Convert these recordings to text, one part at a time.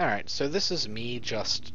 Alright, so this is me just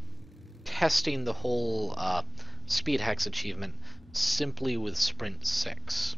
testing the whole uh, Speedhax achievement simply with Sprint 6.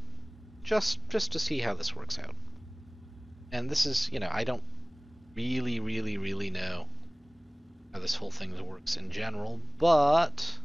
Just, just to see how this works out. And this is, you know, I don't really, really, really know how this whole thing works in general, but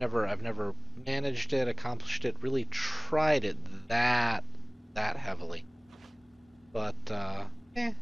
never I've never managed it, accomplished it, really tried it that that heavily. But uh eh.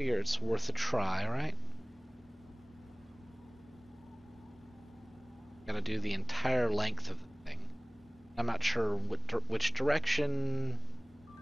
Figure it's worth a try, right? Gotta do the entire length of the thing. I'm not sure what which direction,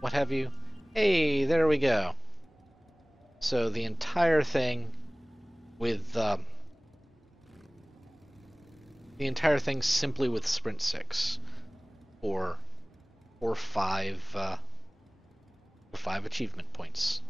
what have you. Hey, there we go. So the entire thing with um, the entire thing simply with Sprint 6 or or five uh, or five achievement points.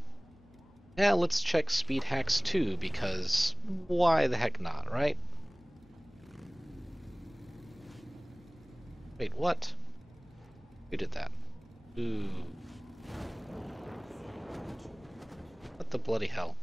Now let's check Speedhax 2 because why the heck not, right? Wait, what? Who did that? Ooh. What the bloody hell?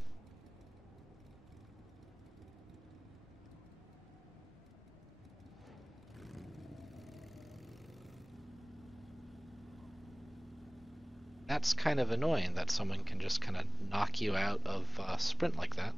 That's kind of annoying that someone can just kind of knock you out of uh, sprint like that.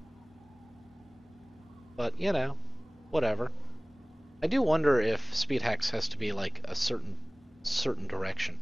But, you know, whatever. I do wonder if Speedhax has to be like a certain certain direction.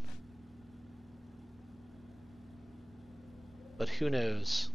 But who knows?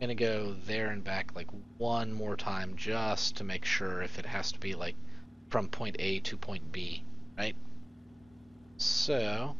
I'm gonna go there and back like one more time just to make sure if it has to be like from point A to point B, right? So,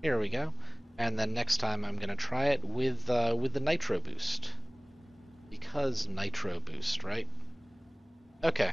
here we go. And then next time I'm gonna try it with uh, with the nitro boost because nitro boost, right? Okay.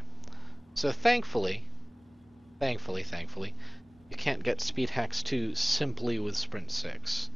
So thankfully, thankfully, thankfully, you can't get Speedhax 2 simply with sprint 6.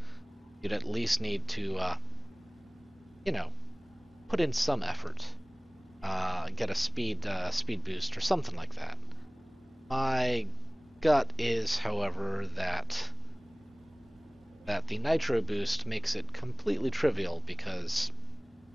You'd at least need to, uh, you know, put in some effort. Uh, get a speed uh, speed boost or something like that. My gut is, however, that that the nitro boost makes it completely trivial because,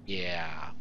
yeah.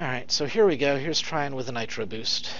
Alright, so here we go. Here's trying with a nitro boost.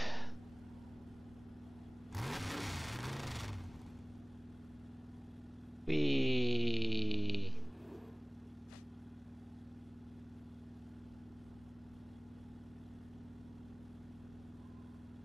We...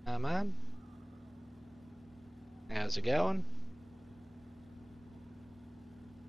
Come on. How's it going?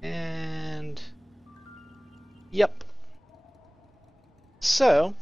And... Yep. So,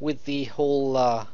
with the whole, uh,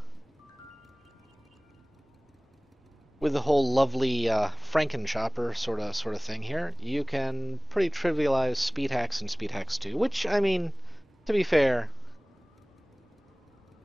with the whole lovely uh, Frankenchopper sort of sort of thing here, you can pretty trivialize Speedhax and Speedhax too. Which I mean, to be fair,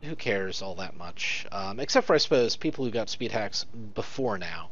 who cares all that much? Um, except for I suppose people who got Speedhax before now.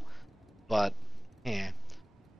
But, yeah.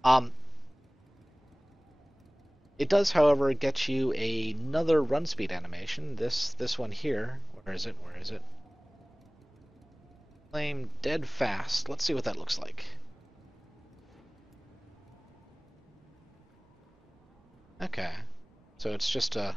Um, it does, however, get you another run speed animation. This this one here. Where is it? Where is it? Flame dead fast. Let's see what that looks like. Okay. So it's just a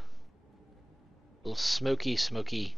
little smoky, smoky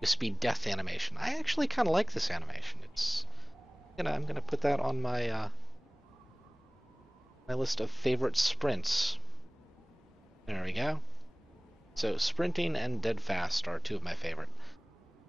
wispy death animation. I actually kind of like this animation. It's, you know, I'm gonna put that on my uh, my list of favorite sprints. There we go. So sprinting and dead fast are two of my favorite.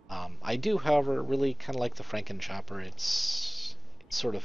Um, I do, however, really kind of like the Frankenchopper. It's, it's sort of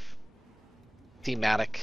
thematic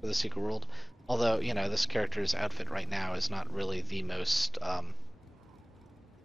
for the Secret World. Although, you know, this character's outfit right now is not really the most um,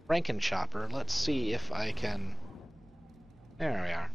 Frankenchopper. Let's see if I can... There we are.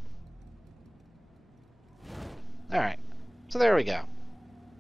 Alright, so there we go.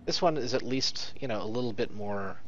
This one is at least, you know, a little bit more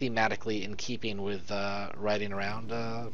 thematically in keeping with uh, riding around uh,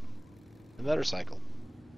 the motorcycle.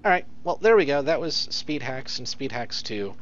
All right, well, there we go. That was Speedhax and Speedhax 2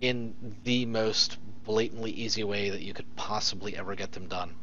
in the most blatantly easy way that you could possibly ever get them done.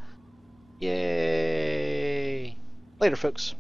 Yay! Later, folks.